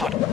Hot.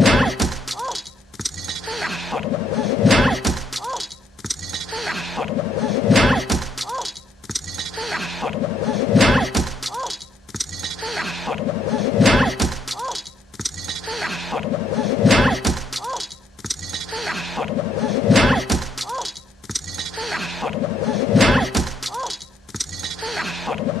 Oh!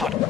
Hot.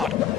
Oh!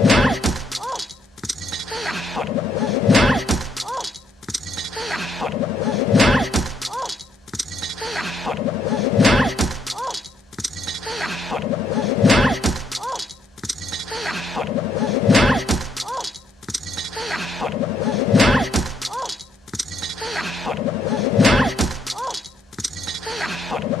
Oh!